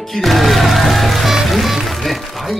ッキーです。本日ですね、第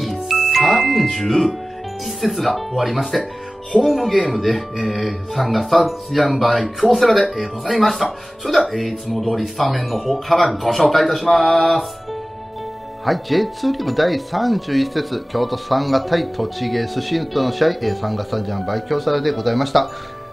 31節が終わりまして、ホームゲームで、えー、サンガスタジアムバイ京セラで、えー、ございました。それでは、えー、いつも通りスタメンの方からご紹介いたします。はい、J2 リーグ第31節、京都サンガ対栃木 SC との試合、えー、サンガスタジアムバイ京セラでございました。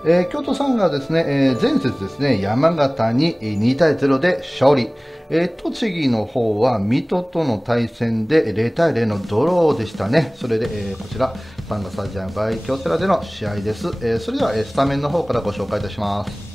えー、京都サンガですね、えー、前節ですね、山形に2対0で勝利。えー、栃木の方は水戸との対戦で0対0のドローでしたね。それで、えー、こちら、サンガスタジアムバイ京セラでの試合です。えー、それでは、えー、スタメンの方からご紹介いたします。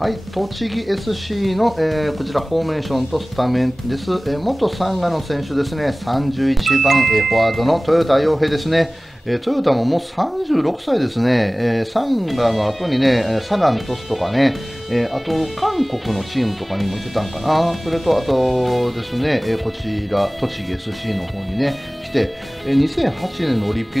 はい、栃木 SC の、えー、こちらフォーメーションとスタメンです、えー、元サンガの選手ですね31番、えー、フォワードの豊田洋平ですね、えー、トヨタももう36歳ですね、えー、サンガの後にね、サガントスとかね、えー、あと韓国のチームとかにも行ってたんかな、それとあとですね、えー、こちら、栃木 SC の方にね、来て、2008年のオリンピ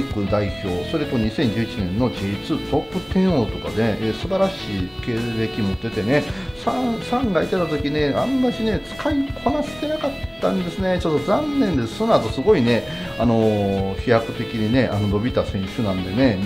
ック代表、それと2011年の J2 トップ10王とかで、え素晴らしい経歴持っててね、サンがいてた時ね、あんましね、使いこなせてなかったんですね、ちょっと残念です、その後すごいね、あの飛躍的にね、あの伸びた選手なんでね、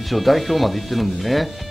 一応代表まで行ってるんでね、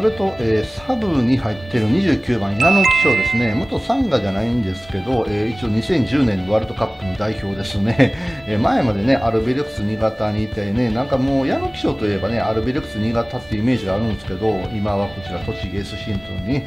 それと、えー、サブに入っている29番、矢野騎将ですね、元サンガじゃないんですけど、えー、一応2010年のワールドカップの代表ですね、えー、前までね、アルベルクス新潟にいてね、なんかもう矢野騎将といえばね、アルベルクス新潟っていうイメージがあるんですけど、今はこちら、栃木 S シントンに、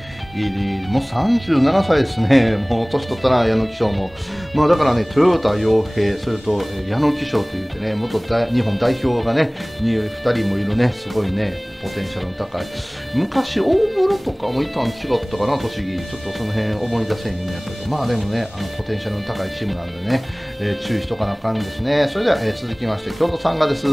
もう37歳ですね、もう年取ったな、矢野騎将も。まあだからね、トヨタ洋平、それと、え矢野騎将というてね、元日本代表がね、2人もいるね、すごいね、ポテンシャルの高い。昔、大室とかもいたん違ったかな、栃木。ちょっとその辺思い出せへんやけど、まあでもね、あの、ポテンシャルの高いチームなんでね、えー、注意しとかなあかんですね。それでは、えー、続きまして、京都サンガです。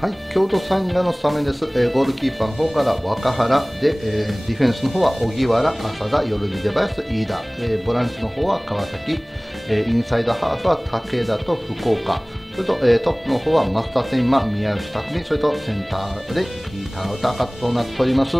はい、京都サンガのスタメンです、えー、ゴールキーパーの方から若原で、えー、ディフェンスの方は荻原、浅田、夜出林、飯田、えー、ボランチの方は川崎、えインサイドハーフは武田と福岡、それと、えー、トップの方は増田千馬、宮内匠、それとセンターでピーター・ウタカとなっております。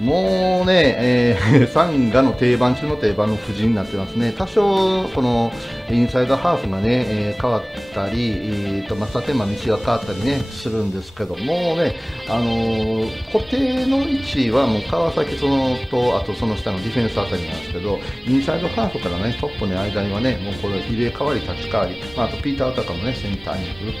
もうね、えー、サンガの定番中の定番の布陣になってますね。多少、このインサイドハーフがね、えー、変わったり、えーと、松田天馬道が変わったりね、するんですけど、もうね、あのー、固定の位置はもう川崎そのと、あとその下のディフェンスあたりなんですけど、インサイドハーフからね、トップの間にはね、もうこれ入れ替わり立ち替わり、まあ、あとピーター・ウタカもね、センターに来るっ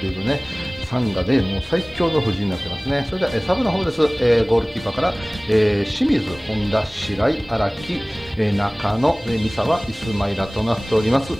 ていうね、サンガでもう最強の布陣になってますね。それでは、えサブの方です。えー、ゴールキーパーから、えー、清水、本田、白井、荒木、え、中野、え、三沢、イスマイラとなっております。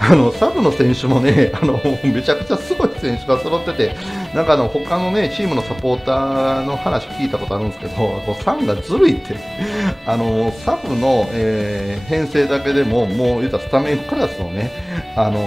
あのサブの選手もね あのめちゃくちゃすごい選手が揃っててなんかあの他のねチームのサポーターの話聞いたことあるんですけどこうサンがずるいって あのサブの、えー、編成だけでももう言ったスタメンクラスのねあの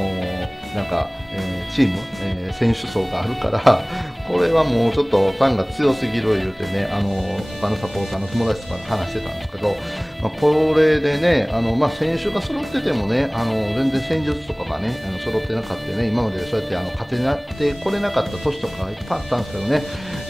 なんか、えー、チーム、えー、選手層があるからこれはもうちょっとファンが強すぎる言うてね、あの他のサポーターの友達とかで話してたんですけど、まあ、これでね、あのまあ、選手が揃っててもね、あの全然戦術とかがね、あの揃ってなかったね、今までそうやってあの勝てなってこれなかった年とかいっぱいあったんですけどね、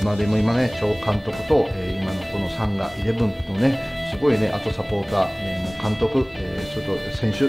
まあ、でも今ね、張監督と、えー、今のこのサンガイレブンのね、すごいね、あとサポーター、えー、監督、えー、それと選手、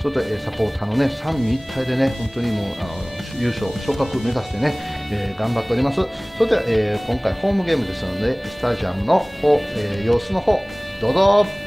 それと、えー、サポーターのね、三位一体でね、本当にもうあの優勝、昇格目指してね、えー、頑張っております。それでは、えー、今回ホームゲームですので、スタジアムの方、えー、様子の方、どうぞ。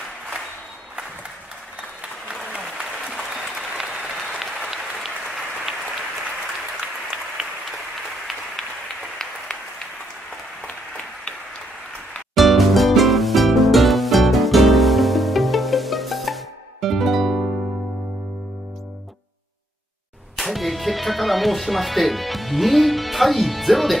まして2対0で、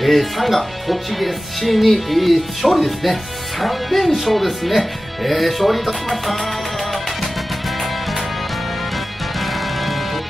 えー、3が栃木 SC に、えー、勝利ですね。3連勝ですね、えー、勝利いたしました。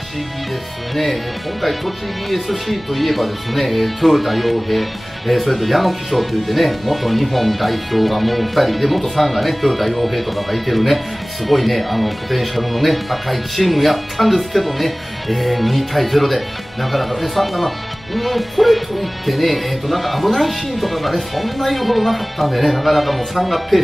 栃木ですね。今回栃木 SC といえばですねトヨタ洋平えー、それと矢野気象といってね元日本代表がもう2人で元3がねトヨタ洋平とかがいてるねすごいねあのポテンシャルのね高いチームやったんですけどね、えー、2対0でなかなかね3がまあうん、これといってね、えーと、なんか危ないシーンとかがね、そんな言うほどなかったんでね、なかなかもう3がペー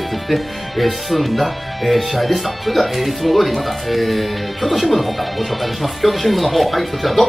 スといって、えー、進んだ、えー、試合でした。それでは、えー、いつも通りまた、えー、京都新聞の方からご紹介します。京都新聞の方、はい、こちらどう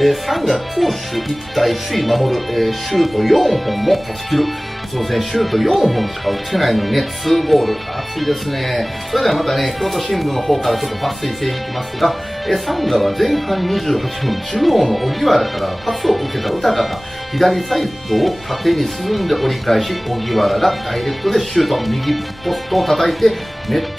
えー、3が攻守一体首位守る、えー、シュート4本も勝ち切る。そうですね、シュート4本しか打ってないのにね、2ゴール、熱いですね。それではまたね、京都新聞の方からちょっと抜粋していきますが、え、サンガは前半28分、中央の荻原からパスを受けた宇高が、左サイドを縦に進んで折り返し、荻原がダイレクトでシュート、右ポストを叩いて、ネッ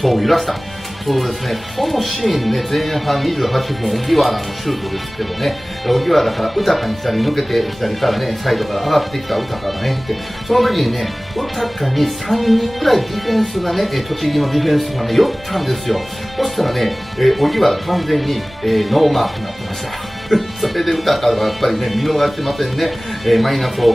トを揺らした。そうですね、このシーンね、前半28分、荻原のシュートですけどね、荻原から宇高に左抜けて、左からね、サイドから上がってきた宇高がね、って、その時にね、宇高に3人ぐらいディフェンスがね、栃木のディフェンスがね、寄ったんですよ。そしたらね、え荻原完全に、えー、ノーマークになってました。それで宇高がやっぱりね、見逃しませんね、えー、マイナス方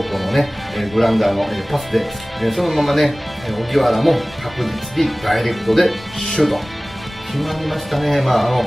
向のね、えグランダーの、えパスで、えそのままね、荻原も確実にダイレクトでシュート。決まりましたね、まあ、あの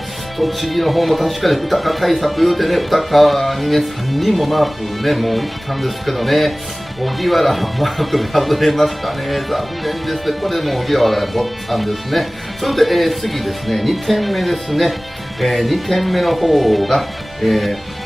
栃木の方も確かに歌か対策言うてね、歌かにね、3人もマークね、もう行ったんですけどね、荻原のマークが外れましたね、残念ですね、これも荻原が取ったんですね、それで、えー、次ですね、2点目ですね、えー、2点目の方が、えー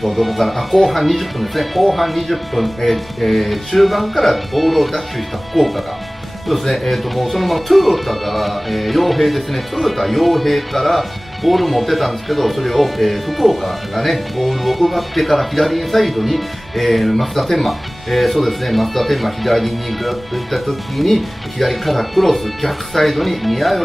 どこかな。あ後半20分ですね、後半20分、えーえー、中盤からボールをダッシュした福岡が、そうですね、えーと、もうそのままトヨタが、えー、傭兵ですね、トヨタ傭兵からボール持ってたんですけど、それを、えー、福岡がね、ボールを奪ってから左サイドに、えー、増田天馬、えー、そうですね、増田天馬左にぐっと行った時に、左からクロス、逆サイドに宮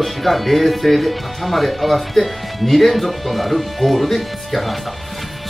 吉が冷静で頭で合わせて2連続となるゴールで突き放した。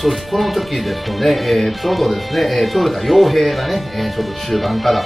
そうです。この時ですとね、えー、ちょうどですね、えー、トヨタ傭兵がね、えー、ちょっと中盤から、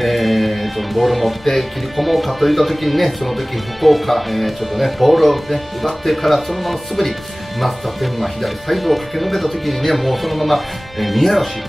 えー、そのボールを持って切り込もうかといった時にね、その時福岡、えー、ちょっとね、ボールをね、奪ってからそのまますぐに、マスター天馬左サイドを駆け抜けた時にね、もうそのまま、えー、宮吉、寄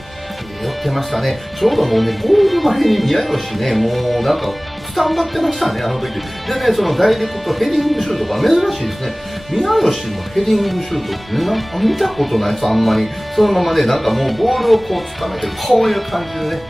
ってましたね。ちょうどもうね、ゴール前に宮吉ね、もうなんか、スタンバってましたね、あの時。でね、そのダイレクトヘディングシュートが珍しいですね。宮吉のヘディングシュートってね、なんか見たことないです、あんまり。そのままね、なんかもうボールをこう掴めて、こういう感じでね、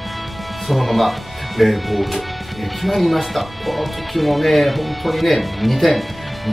そのままえー、ゴール、えー、決まりました。この時もね、本当にね、2点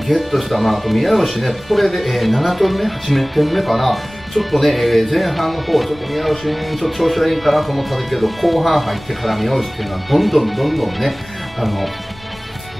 ゲットしたなと、宮吉ね、これで、えー、7点目、8点目かな。ちょっとね、えー、前半の方、ちょっと宮吉にちょっと調子悪いいかなと思ったけど、後半入ってから宮吉っていうのは、どんどんどんどんね、あの、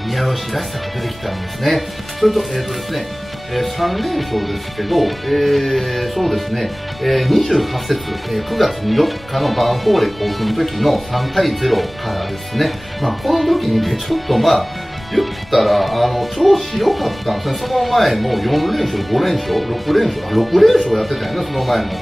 宮吉らしさが出てきたんですね。それと、え、ー、とですね、えー、3連勝ですけど、えー、そうですね、えー、28節、えー、9月4日のバンフォーレ甲府の時の3対0からですね、まあ、この時にね、ちょっとまあ、言ったら、あの、調子良かったんですね。その前も4連勝、5連勝、6連勝、あ、6連勝やってたよね、その前も。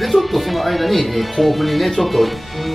で、ちょっとその間に、えー、甲府にね、ちょっと、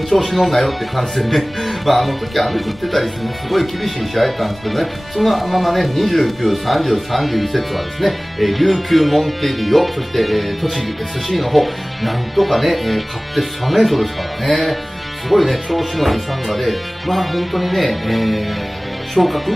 調子乗んなよって感じでね、まあ、あの時雨降ってたりしてね、すごい厳しい試合だったんですけどね、そのままね、29、30、31節はですね、えー、琉球モンテリオ、そして、えー、栃木 SC の方、なんとかね、えー、勝って3連勝ですからね、すごいね、調子のいいサンガで、まあ本当にね、えー、昇格、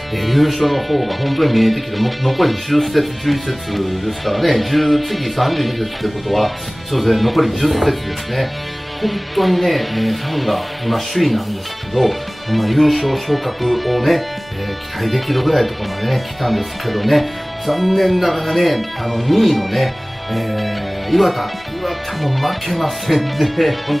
優勝の方が本当に見えてきて、残り10節、11節ですからね、10次32節ってことは、そうですね、残り10節ですね。本当にね、えー、サンが今首位なんですけど、まあ、優勝昇格をね、えー、期待できるぐらいのところまでね、来たんですけどね、残念ながらね、あの2位のね、えー、岩田、岩田も負けませんね、本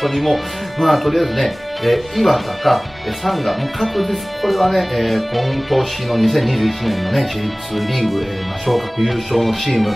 当にもう、まあとりあえずね、えー、岩田か、え、サンガ、もう確実、これはね、えー、今年の2021年のね、J2 リーグ、えーまあ、昇格優勝のチーム、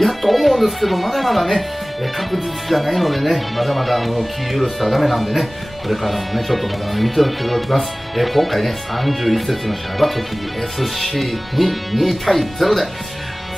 やと思うんですけど、まだまだね、え、確実じゃないのでね、まだまだあの気許したらダメなんでね、これからもね、ちょっとまだ見ておきます。えー、今回ね、31節の試合は栃木 SC に2対0で、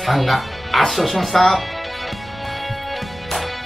3が圧勝しました。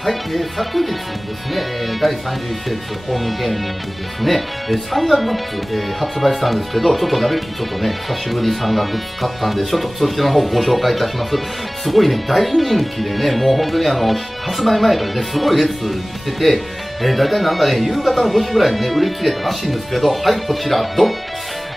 はい、えー、昨日ですね、え、第31節ホームゲームでですね、えー、サンガグッズ、えー、発売したんですけど、ちょっとなべきちょっとね、久しぶりサンガグッズ買ったんで、ちょっとそちらの方ご紹介いたします。すごいね、大人気でね、もう本当にあの、発売前からね、すごい列してて、えー、大体なんかね、夕方の5時ぐらいにね、売り切れたらしいんですけど、はい、こちら、ドン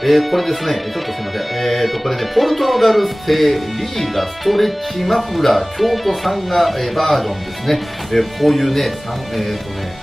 えー、これですね、ちょっとすみません。えーと、これね、ポルトガル製リーガストレッチマフラー京都産が、えー、バージョンですね。えー、こういうね、えーとね、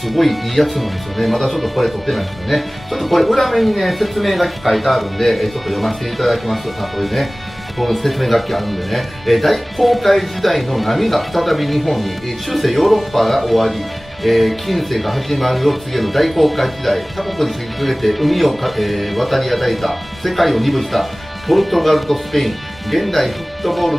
すごいいいやつなんですよね。まだちょっとこれ撮ってないんですよね。ちょっとこれ裏面にね、説明書き書いてあるんで、えー、ちょっと読ませていただきます。あ、これね。この説明書きあるんでね、えー、大航海時代の波が再び日本に、えー、中世ヨーロッパが終わり、えー、近世が始まるを告げる大航海時代他国に先駆けて海をか、えー、渡り与えた世界を二分したポルトガルとスペイン現代フットボール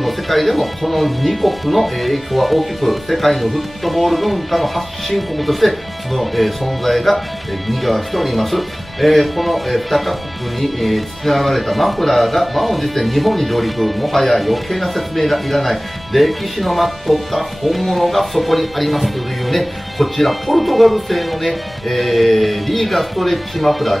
の世界でもこの2国の影響は大きく世界のフットボール文化の発信国としてその、え存在が、えー、賑わしております。えー、この、えー、2カ国に、えー、つながれたマフラーが満を持して日本に上陸もはや余計な説明がいらない歴史のまっとった本物がそこにありますというねこちらポルトガル製のね、えー、リーガストレッチマフラ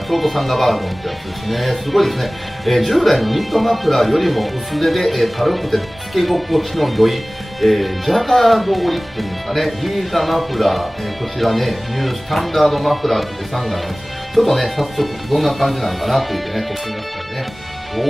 ー京都産がバージョンってやつですねすごいですね、えー、従来のニットマフラーよりも薄手で、えー、軽くてつけ心地の良いえー、ジャガード織りっていうんですかね、リーガマフラー、えー、こちらね、ニュースタンダードマフラーって3があります。ちょっとね、早速どんな感じなのかなって言ってね、撮ってみますからね。お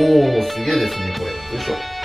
ー、すげえですね、これ。よいしょ。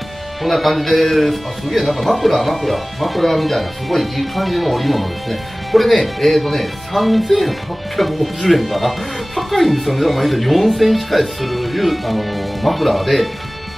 こんな感じです。あ、すげえ、なんかマフラ、マフラ、マフラみたいな、すごいいい感じの織物ですね。これね、えーとね、3850円かな。高いんですよね。でも、4000近いする、あの、マフラーで、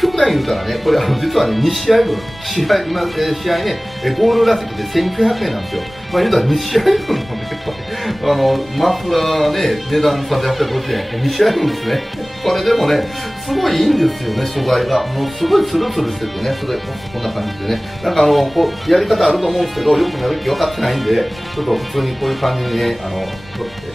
極端言うたらね、これあの実はね、2試合分、試合、今、えー、試合ね、えゴールラ席で1900円なんですよ。まあ言うたら2試合分のね、これ、あの、マフラーね、値段3850円、2試合分ですね。これでもね、すごいいいんですよね、素材が。もうすごいツルツルしててね、それ、こんな感じでね。なんかあの、こう、やり方あると思うんですけど、よくなる気分かってないんで、ちょっと普通にこういう感じにね、あの、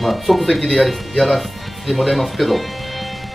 まあ、即席でやり、やらせてもらいますけど、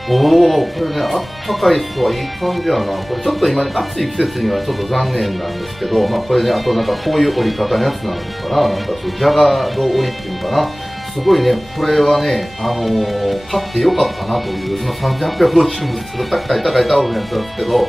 おおこれねあったかい人はいい感じやな。これちょっと今、暑い季節にはちょっと残念なんですけどまあこれねあとなんかこういう折り方のやつなのかな。なんかそうジャガード折りっていうのかな。すごいねこれはねあのー、買ってよかったなという今3850円すけど高い高いタオルのやつなんですけど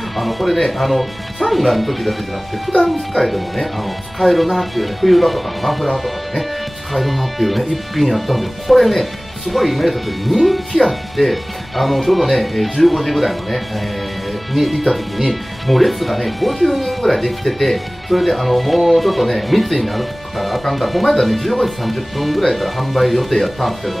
あのこれねあのサンガの時だけじゃなくて普段使いでもねあの使えるなっていうね冬場とかのマフラーとかでね使えるなっていうね一品やったんでこれねすごい今言った通り人気あってあのちょうどね15時ぐらいのね、えー、に行った時にもう列がね50人ぐらいできててそれであのもうちょっとね密になるからあかんからほんまやったらね15時30分ぐらいから販売予定やったんですけど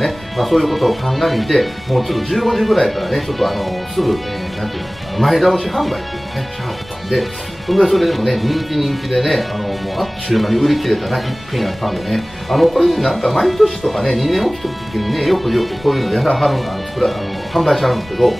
ね、まあ、そういうことを鑑みてもうちょっと15時ぐらいからねちょっとあのすぐ、えー、なんていうの前倒し販売っていうのをねしはったでそんでそれでもね人気人気でねあのもうあっちゅう間に売り切れたな一品やったんでねあのこれねなんか毎年とかね2年起きた時にねよくよくこういうのやらはるあのこれあの販売してあるんですけど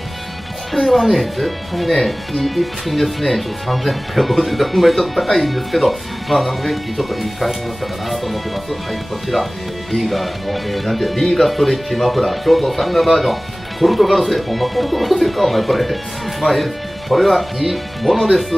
これはね、絶対ね、いい一品ですね。ちょっと3850円で、ほんまにちょっと高いんですけど、まあ、なんか元気ちょっといい買い物したかなと思ってます。はい、こちら、えー、リーガーの、えー、なんていうリーガストレッチマフラー、京都サンガバージョン、ポルトガル製、ほんまポルトガル製か、お前これ。まあ、いいです。これはいいものです。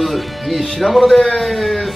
いい品物です。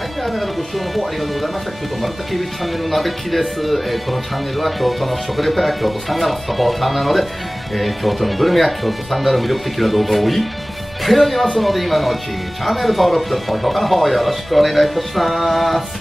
はい、では長々ご視聴の方ありがとうございました。京都丸太 TV チャンネルのなべきです、えー、このチャンネルは京都の食レポや京都サンガのサポーターなので、えー、京都のグルメや京都サンガの魅力的な動画をいっぱいありますので、今のうちチャンネル登録と高評価の方よろしくお願いいたします。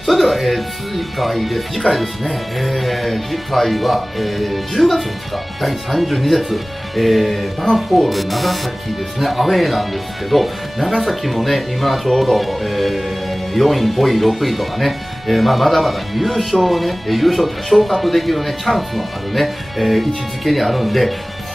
それでは、えー、次回です。次回ですね、えー、次回は、えー、10月2日、第32節、えー、バンホール長崎ですね、アウェーなんですけど、長崎もね、今ちょうど、えー、4位、5位、6位とかね、えーまあ、まだまだ優勝ね、優勝というか昇格できるね、チャンスのあるね、えー、位置づけにあるんで、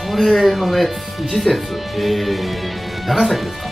これのね、次節、えー、長崎ですか。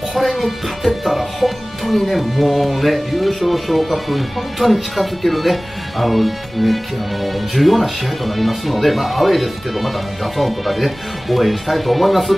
これに勝てたら本当にね、もうね、優勝昇格に本当に近づけるね、あの、ね、あの重要な試合となりますので、まあ、アウェーですけど、またガソンとかでね、応援したいと思います。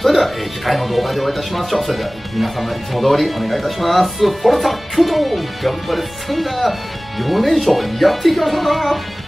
それでは、えー、次回の動画でお会いいたしましょう。それでは、皆様いつも通りお願いいたします。フォルツァ京都頑張れサンダー4連勝やっていきましょう